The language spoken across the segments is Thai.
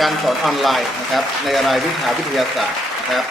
การสอนออนไลน์นะครับ ในรายวิชาวิทยาศาสตร์นะครับ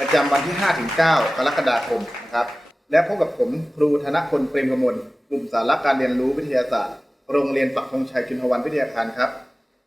ประจำวันที่ 5-9 กรกฎาคมนะครับ และพบกับผมครูธนพลเปรมกมลกลุ่มสาระการเรียนรู้วิทยาศาสตร์ โรงเรียนปักธงชัยชุนทวันวิทยาคารครับ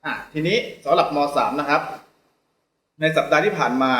อะทีนี้สำหรับม .3 นะครับ ในสัปดาห์ที่ผ่านมา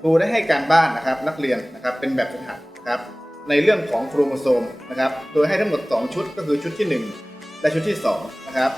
ครูได้ให้การบ้านนะครับ นักเรียนนะครับเป็นแบบฝึกหัดนะครับ ในเรื่องของโครโมโซมนะครับ โดยให้ทั้งหมด 2 ชุดก็คือชุดที่ 1 และชุดที่2นะครับ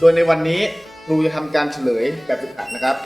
โดยในวันนี้ ครูจะทำการเฉลยแบบฝึกหัดนะครับ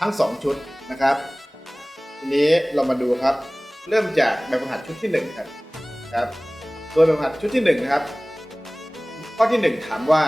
ทั้ง 2 ชุดนะครับ ทีนี้เรามาดูครับ เริ่มจากแบบฝึกหัดชุดที่1ครับครับ โดยแบบฝึกหัดชุดที่1นะครับข้อที่ 1 ถามว่า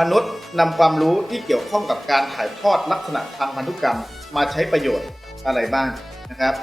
มนุษย์นำความรู้ที่เกี่ยวข้องกับการถ่ายทอดลักษณะทางพันธุกรรม มาใช้ประโยชน์อะไรบ้างนะครับ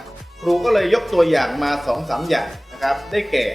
ครูก็เลยยกตัวอย่างมา 2-3 อย่างนะครับ ได้แก่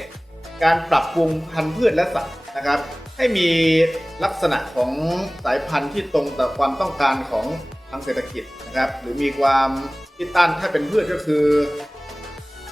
การปรับปรุงพันธุ์พืชและสัตว์นะครับ ให้มี ลักษณะของสายพันธุ์ที่ตรงต่อความต้องการของทางเศรษฐกิจนะครับ หรือมีความที่ต้านถ้าเป็นพืชก็คือ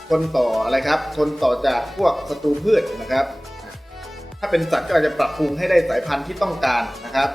ทนต่ออะไรครับทนต่อจากพวกศัตรูพืชนะครับ ถ้าเป็นสัตว์ก็อาจจะปรับปรุงให้ได้สายพันธุ์ที่ต้องการนะครับ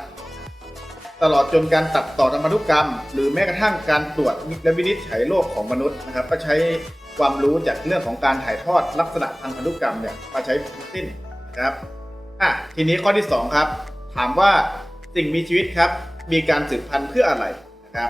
ตลอดจนการตัดต่อทางพันธุกรรม หรือแม้กระทั่งการตรวจและวินิจฉัยโรคของมนุษย์นะครับ ก็ใช้ความรู้จากเรื่องของการถ่ายทอดลักษณะทางพันธุกรรมเนี่ยมาใช้ทั้งสิ้นนะครับอะทีนี้ข้อที่สองครับ ถามว่าสิ่งมีชีวิตครับ มีการสืบพันธุ์เพื่ออะไรนะครับ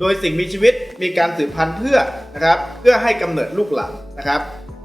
โดยสิ่งมีชีวิตมีการสืบพันธุ์เพื่อนะครับ เพื่อให้กำเนิดลูกหลานนะครับ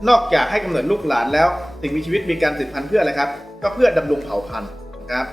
นอกจากให้กำเนิดลูกหลานแล้ว สิ่งมีชีวิตมีการสืบพันธุ์เพื่ออะไรครับ ก็เพื่อดำรงเผ่าพันธุ์นะครับ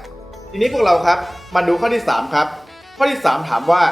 ทีนี้พวกเราครับมาดูข้อที่ 3 ครับ ข้อที่ 3 ถามว่า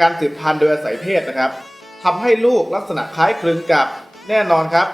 การสืบพันธุ์โดยอาศัยเพศนะครับทำให้ลูกลักษณะคล้ายคลึงกับแน่นอนครับ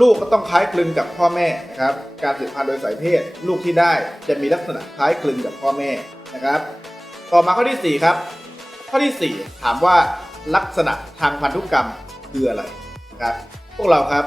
ลูกก็ต้องคล้ายคลึงกับพ่อแม่นะครับ การสืบพันธุ์โดยอายเพศ ลูกที่ได้จะมีลักษณะคล้ายคลึงกับพ่อแม่นะครับ ต่อมาข้อที่ 4 ครับ ข้อที่ 4 ถามว่าลักษณะทางพันธุกรรมคืออะไรนะครับ พวกเราครับ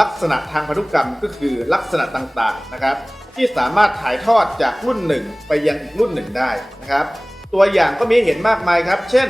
ลักษณะทางพันธุกรรมก็คือลักษณะต่างๆนะครับ ที่สามารถถ่ายทอดจากรุ่นหนึ่งไปยังอีกรุ่นหนึ่งได้นะครับ ตัวอย่างก็มีเห็นมากมายครับ เช่น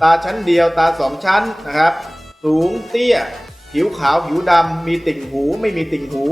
ตาชั้นเดียวตาสองชั้นนะครับ สูงเตี้ย ผิวขาวผิวดำมีติ่งหู ไม่มีติ่งหู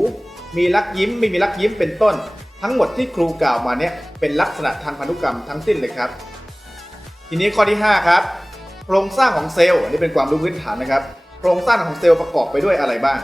มีลักยิ้ม ไม่มีลักยิ้มเป็นต้น ทั้งหมดที่ครูกล่าวมาเนี่ยเป็นลักษณะทางพันธุกรรมทั้งสิ้นเลยครับ ทีนี้ข้อที่ 5 ครับ โครงสร้างของเซลล์นนี้เป็นความรู้พื้นฐานนะครับ โครงสร้างของเซลล์ประกอบไปด้วยอะไรบ้าง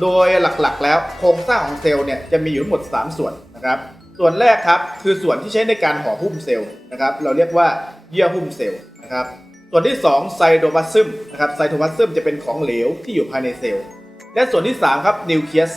โดยหลักๆ แล้วโครงสร้างของเซลล์เนี่ยจะมีอยู่ทั้งหมด 3 ส่วนนะครับส่วนแรกครับคือส่วนที่ใช้ในการห่อหุ้มเซลล์นะครับเราเรียกว่าเยื่อหุ้มเซลล์นะครับ ส่วนที่2ไซโตพลาซึมนะครับไซโตพลาซึมจะเป็นของเหลวที่อยู่ภายในเซลล์ และส่วนที่3ครับนิวเคลียส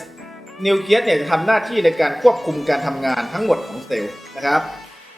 นิวเคลียสเนี่ยจะทำหน้าที่ในการควบคุมการทำงานทั้งหมดของเซลล์นะครับ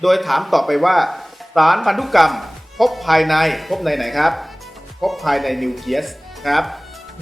โดยถามต่อไปว่าสารพันธุกรรมพบภายในพบในไหนครับ พบภายในนิวเคลียสครับ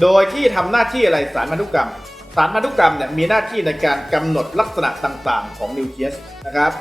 โดยที่ทำหน้าที่อะไรสารพันธุกรรม สารพันธุกรรมเนี่ยมีหน้าที่ในการกำหนดลักษณะต่างๆ ของนิวเคลียสนะครับ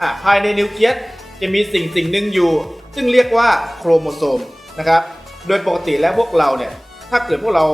อะภายในนิวเคลียสจะมีสิ่งสิ่งหนึ่งอยู่ ซึ่งเรียกว่าโครโมโซมนะครับ โดยปกติแล้วพวกเราเนี่ย ถ้าเกิดพวกเรา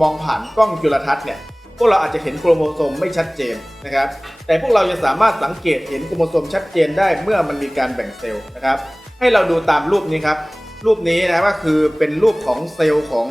มองผ่านกล้องจุลทรรศน์เนี่ย พวกเราอาจจะเห็นโครโมโซมไม่ชัดเจนนะครับ แต่พวกเราจะสามารถสังเกตเห็นโครโมโซมชัดเจนได้เมื่อมันมีการแบ่งเซลล์นะครับ ให้เราดูตามรูปนี้ครับ รูปนี้นะครับก็คือเป็นรูปของเซลล์ของ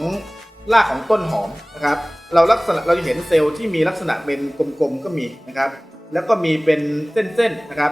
รากของต้นหอมนะครับ เราลักษณะเราจะเห็นเซลล์ที่มีลักษณะเป็นกลมๆก็มีนะครับ แล้วก็มีเป็นเส้นๆนะครับ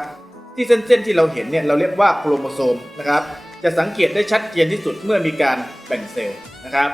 ที่เส้นๆที่เราเห็นเนี่ยเราเรียกว่าโครโมโซมนะครับ จะสังเกตได้ชัดเจนที่สุดเมื่อมีการแบ่งเซลล์นะครับ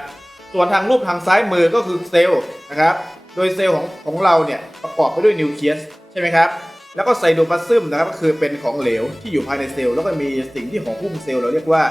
ส่วนทางรูปทางซ้ายมือก็คือเซลล์นะครับ โดยเซลล์ของของเราเนี่ยประกอบไปด้วยนิวเคลียสใช่ไหมครับ แล้วก็ไซโตพลาซึมนะครับก็คือเป็นของเหลวที่อยู่ภายในเซลล์แล้วก็มีสิ่งที่ห่อหุ้มเซลล์เราเรียกว่า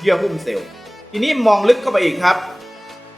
เยื่อหุ้มเซลล์ ทีนี้มองลึกเข้าไปอีกครับ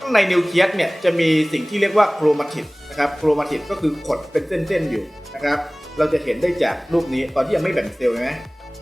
ข้างในนิวเคลียสเนี่ยจะมีสิ่งที่เรียกว่าโครมาติดนะครับ โครมาติดก็คือขดเป็นเส้นๆอยู่นะครับ เราจะเห็นได้จากรูปนี้ตอนที่ยังไม่แบ่งเซลล์ใช่ไหม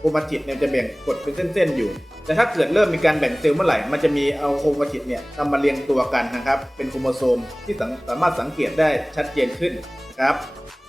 โครมาติดเนี่ยจะแบ่งกดเป็นเส้นๆอยู่ แต่ถ้าเกิดเริ่มมีการแบ่งเซลล์เมื่อไหร่ มันจะมีเอาโครมาติดเนี่ยนำมาเรียงตัวกันนะครับ เป็นโครโมโซมที่สามารถสังเกตได้ชัดเจนขึ้นนะครับ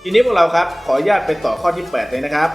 ทีนี้พวกเราครับขออนุญาตไปต่อข้อที่ 8 เลยนะครับ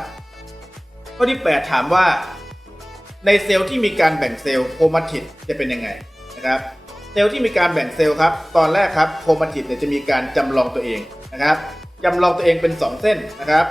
ข้อที่ 8 ถามว่า ในเซลล์ที่มีการแบ่งเซลล์โครมาติดจะเป็นยังไงนะครับเซลล์ที่มีการแบ่งเซลล์ครับ ตอนแรกครับโครมาติดเนี่ยจะมีการจำลองตัวเองนะครับจำลองตัวเองเป็น 2 เส้นนะครับ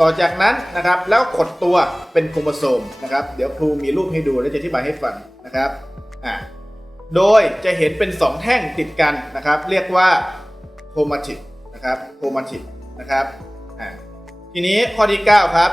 ต่อจากนั้นนะครับแล้วขดตัวเป็นโครโมโซมนะครับเดี๋ยวครูมีรูปให้ดูและจะอธิบายให้ฟังนะครับอ่าโดยจะเห็นเป็น 2 แท่งติดกันนะครับ เรียกว่าโครมาติดนะครับโครมาติดนะครับอ่าทีนี้ข้อที่ 9 ครับ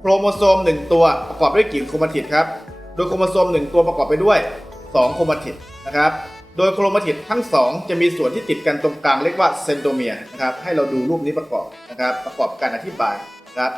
โครโมโซม 1 ตัวประกอบด้วยกี่โครมาติดครับโดยโครโมโซมหนึ่งตัวประกอบไปด้วย 2 โครมาติดนะครับ โดยโครมาติดทั้ง 2 จะมีส่วนที่ติดกันตรงกลางเรียกว่าเซนโทเมียนะครับให้เราดูรูปนี้ประกอบนะครับประกอบการอธิบายนะครับ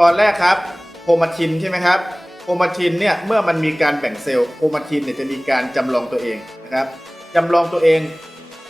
ตอนแรกครับโครมาตินใช่ไหมครับโครมาตินเนี่ยเมื่อมันมีการแบ่งเซลล์โครมาตินเนี่ยจะมีการจำลองตัวเองนะครับจำลองตัวเอง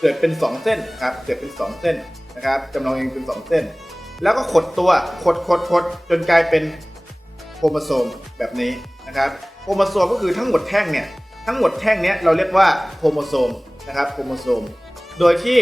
เกิดเป็น 2 เส้นนะครับเกิดเป็น 2 เส้นนะครับจำลองเองเป็น 2 เส้น แล้วก็ขดตัวขดขดขดจนกลายเป็นโครโมโซมแบบนี้นะครับโครโมโซมก็คือทั้งหมดแท่งเนี่ย ทั้งหมดแท่งนี้เราเรียกว่าโครโมโซมนะครับโครโมโซม โดยที่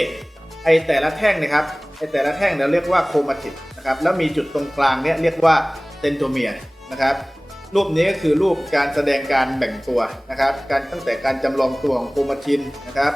ไอแต่ละแท่งนะครับไอแต่ละแท่งเราเรียกว่าโครมาติดนะครับแล้วมีจุดตรงกลางเนี้ยเรียกว่าเซนโทเมียนะครับรูปนี้ก็คือรูปการแสดงการแบ่งตัวนะครับการตั้งแต่การจำลองตัวของโครมาตินนะครับ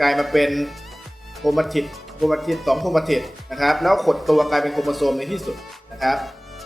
กลายมาเป็นโครมาติดโครมาติดสองโครมาติดนะครับแล้วขดตัวกลายเป็นโครโมโซมในที่สุดนะครับ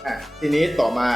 อะทีนี้ต่อมา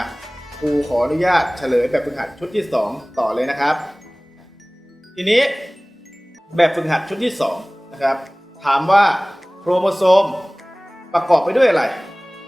ครูขออนุญาตเฉลยแบบฝึกหัดชุดที่ 2 ต่อเลยนะครับ ทีนี้แบบฝึกหัดชุดที่2นะครับถามว่าโครโมโซมประกอบไปด้วยอะไร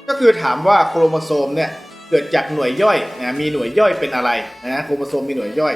ก็คือถามว่าโครโมโซมเนี่ยเกิดจากหน่วยย่อยนะมีหน่วยย่อยเป็นอะไรนะโครโมโซมมีหน่วยย่อย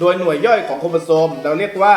โดยหน่วยย่อยของโครโมโซม เราเรียกว่า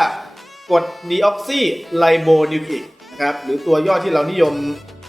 กรดดีออกซิไลโบนิวคลิกนะครับหรือตัวย่อที่เรานิยม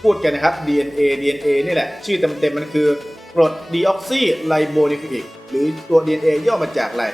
พูดกันนะครับ DNA DNA นี่แหละ ชื่อเต็มๆมันคือกรดดีออกซิไลโบนิวคลิกหรือตัว DNA ย่อมาจากอะไร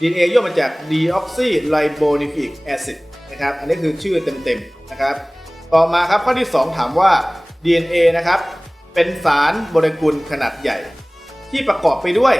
DNA ย่อมาจาก deoxyribonucleic acid นะครับ อันนี้คือชื่อเต็มๆนะครับ ต่อมาครับข้อที่ 2 ถามว่า DNA นะครับ เป็นสารโมเลกุลขนาดใหญ่ ที่ประกอบไปด้วย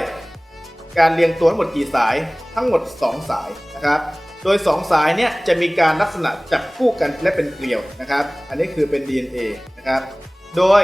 การเรียงตัวทั้งหมดกี่สายทั้งหมด 2 สายนะครับ โดย 2 สายเนี่ยจะมีการลักษณะจับคู่กันและเป็นเกลียวนะครับ อันนี้คือเป็น DNA นะครับ โดย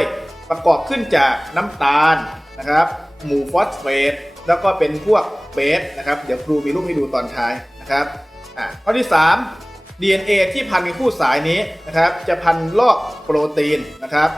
ประกอบขึ้นจากน้ำตาลนะครับ หมู่ฟอสเฟต แล้วก็เป็นพวกเบสนะครับ เดี๋ยวครูมีรูปให้ดูตอนท้ายนะครับอะข้อที่ 3 DNA ที่พันกับคู่สายนี้นะครับ จะพันลอกโปรตีนนะครับ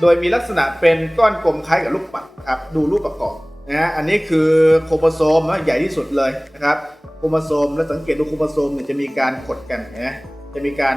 โดยมีลักษณะเป็นก้อนกลมคล้ายกับลูกปัดนะครับ ดูรูปประกอบนะฮะอันนี้คือโครโมโซมนะใหญ่ที่สุดเลยนะครับโครโมโซมแล้วสังเกตดูโครโมโซมเนี่ยจะมีการขดกันนะจะมีการ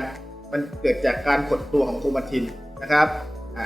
มันเกิดจากการขดตัวของโครมาตินนะครับอ่า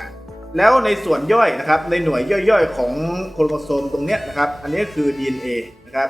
แล้วในส่วนย่อยนะครับในหน่วยย่อยๆ ของโครโมโซมตรงเนี้ยนะครับอันนี้คือ DNA นะครับ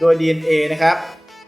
โดย DNA นะครับ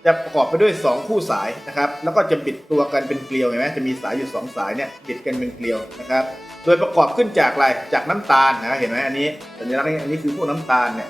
จะประกอบไปด้วย 2 คู่สายนะครับแล้วก็จะบิดตัวกันเป็นเกลียวเห็นไหมจะมีสายอยู่ 2 สายเนี่ยบิดกันเป็นเกลียวนะครับโดยประกอบขึ้นจากอะไรจากน้ำตาลนะเห็นไหมอันนี้สัญลักษณ์อันนี้คือพวกน้ำตาลเนี่ย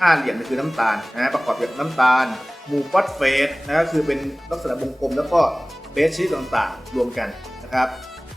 ห้าเหลี่ยมนี่คือน้ำตาลนะประกอบจากน้ำตาลหมู่ฟอสเฟตนะคือเป็นลักษณะวงกลมแล้วก็เบสชีสต่างๆ รวมกันนะครับ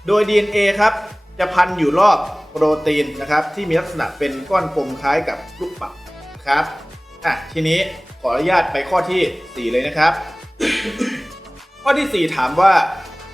โดย DNA ครับจะพันอยู่รอบ โปรตีนนะครับที่มีลักษณะเป็นก้อนกลมคล้ายกับลูกปัดนะครับอะทีนี้ขออนุญาตไปข้อที่ 4 เลยนะครับ ข้อที่ 4 ถามว่า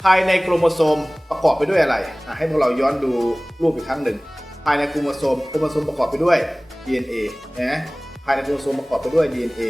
ภายในโครโมโซมประกอบไปด้วยอะไรอะให้พวกเราย้อนดูรูปอีกครั้งหนึ่ง ภายในโครโมโซมโครโมโซมประกอบไปด้วย DNA นะภายในโครโมโซมประกอบไปด้วย DNA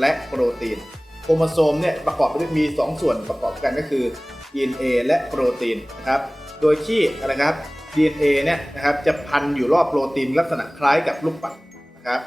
และโปรตีนโครโมโซมเนี่ยประกอบไปด้วยมี 2 ส่วนประกอบกันก็คือ DNA และโปรตีนนะครับ โดยที่อะไรครับ DNA เนี่ยนะครับจะพันอยู่รอบโปรตีนลักษณะคล้ายกับลูกปัดนะครับ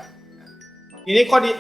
ทีนี้ข้อที่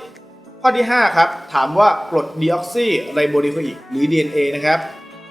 ข้อที่ 5 ครับ ถามว่ากรดดีออกซิไรโบนิคลิกหรือ DNA นะครับ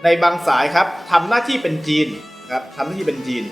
ในบางสายครับทำหน้าที่เป็นจีนนะครับทำหน้าที่เป็นจีน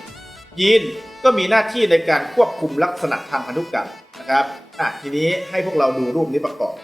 ยีนก็มีหน้าที่ในการควบคุมลักษณะทางพันธุกรรมนะครับอะทีนี้ให้พวกเราดูรูปนี้ประกอบ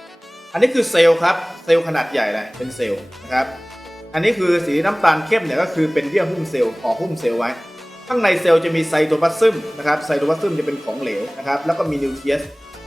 อันนี้คือเซลล์ครับเซลล์ขนาดใหญ่เลยเป็นเซลล์นะครับอันนี้คือสีน้ำตาลเข้มเนี่ยก็คือเป็นเยื่อหุ้มเซลล์ห่อหุ้มเซลล์ไว้ ข้างในเซลล์จะมีไซโตพลาซึมนะครับไซโตพลาซึมจะเป็นของเหลวนะครับแล้วก็มีนิวเคลียส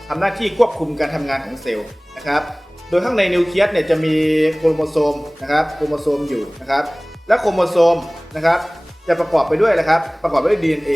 ทำหน้าที่ควบคุมการทำงานของเซลล์นะครับโดยข้างในนิวเคลียสเนี่ยจะมีโครโมโซมนะครับโครโมโซมอยู่นะครับและโครโมโซมนะครับจะประกอบไปด้วยนะครับประกอบไปด้วย DNA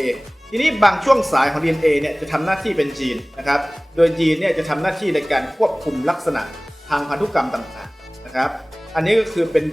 ทีนี้บางช่วงสายของ DNA เนี่ยจะทำหน้าที่เป็นจีนนะครับ โดยจีนเนี่ยจะทำหน้าที่ในการควบคุมลักษณะทางพันธุกรรมต่างๆนะครับ อันนี้ก็คือเป็น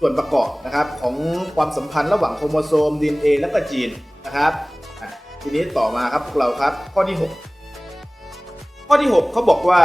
ส่วนประกอบนะครับของความสัมพันธ์ระหว่างโครโมโซม DNA และก็จีนนะครับทีนี้ต่อมาครับพวกเราครับข้อที่ 6 ข้อที่ 6เขาบอกว่า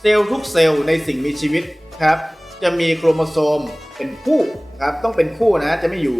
เซลล์ทุกเซลล์ในสิ่งมีชีวิตครับจะมีโครโมโซมเป็นคู่นะครับต้องเป็นคู่นะจะไม่อยู่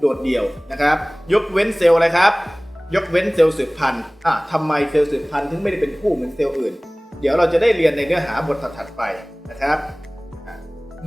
โดดเดี่ยวนะครับ ยกเว้นเซลล์อะไรครับ ยกเว้นเซลล์สืบพันธุ์อะทำไมเซลล์สืบพันธุ์ถึงไม่ได้เป็นคู่เหมือนเซลล์อื่น เดี๋ยวเราจะได้เรียนในเนื้อหาบทถัดไปนะครับ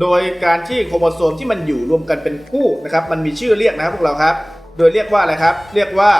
โดยการที่โครโมโซมที่มันอยู่รวมกันเป็นคู่นะครับ มันมีชื่อเรียกนะครับพวกเราครับ โดยเรียกว่าอะไรครับ เรียกว่า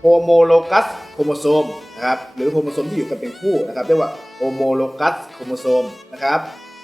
โฮโมโลกัสโครโมโซมนะครับ หรือโครโมโซมที่อยู่กันเป็นคู่นะครับ เรียกว่าโฮโมโลกัสโครโมโซมนะครับ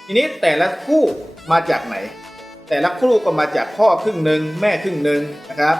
ทีนี้แต่ละคู่มาจากไหน แต่ละคู่ก็มาจากพ่อครึ่งหนึ่งแม่ครึ่งหนึ่งนะครับ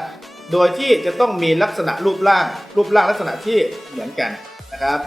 โดยที่จะต้องมีลักษณะรูปร่าง รูปร่างลักษณะที่เหมือนกันนะครับ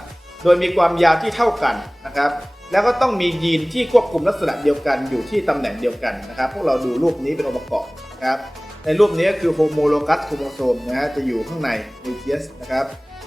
โดยมีความยาวที่เท่ากันนะครับ แล้วก็ต้องมียีนที่ควบคุมลักษณะเดียวกันอยู่ที่ตำแหน่งเดียวกันนะครับ พวกเราดูรูปนี้เป็นองค์ประกอบนะครับ ในรูปนี้คือโฮโมโลกัสโครโมโซมนะฮะจะอยู่ข้างในนิวเคลียสนะครับ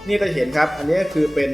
นี่ก็เห็นครับ อันนี้คือเป็น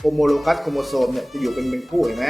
โฮโมโลกัสโครโมโซมเนี่ยจะอยู่เป็นเป็นคู่เห็นไหม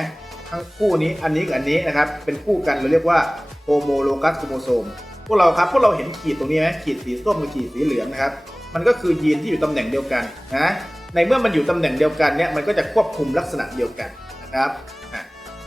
ทั้งคู่นี้อันนี้กับอันนี้นะครับเป็นคู่กันเราเรียกว่าโฮโมโลกัสโครโมโซมพวกเราครับพวกเราเห็นขีดตรงนี้ไหมขีดสีส้มกับขีดสีเหลืองนะครับ มันก็คือยีนที่อยู่ตำแหน่งเดียวกันนะในเมื่อมันอยู่ตำแหน่งเดียวกันเนี่ยมันก็จะควบคุมลักษณะเดียวกันนะครับ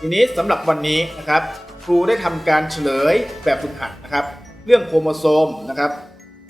ทีนี้สำหรับวันนี้นะครับครูได้ทำการเฉลยแบบฝึกหัดนะครับ เรื่องโครโมโซมนะครับ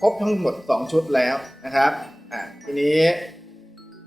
ครบทั้งหมด 2 ชุดแล้วนะครับอะทีนี้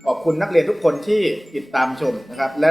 ขอบคุณนักเรียนทุกคนที่ติดตามชมนะครับ และ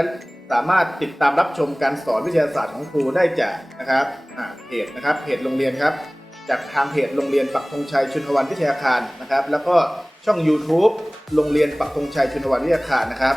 สามารถติดตามรับชมการสอนวิทยาศาสตร์ของครูได้จากนะครับเพจนะครับเพจโรงเรียนครับ จากทางเพจโรงเรียนปักธงชัยชุนทวันวิทยาคารนะครับ แล้วก็ช่อง YouTube โรงเรียนปักธงชัยชุนทวันวิทยาคารนะครับ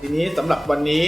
ทีนี้สำหรับวันนี้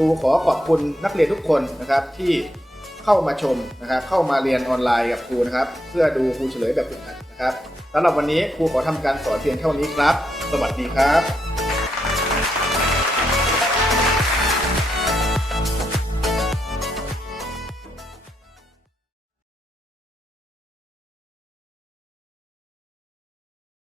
รูขอขอบคุณนักเรียนทุกคนนะครับที่เข้ามาชมนะครับเข้ามาเรียนออนไลน์กับครูนะครับ เพื่อดูครูเฉลยแบบฝึกหัดนะครับสำหรับวันนี้ครูขอทำการสอนเพียงเท่านี้ครับ สวัสดีครับ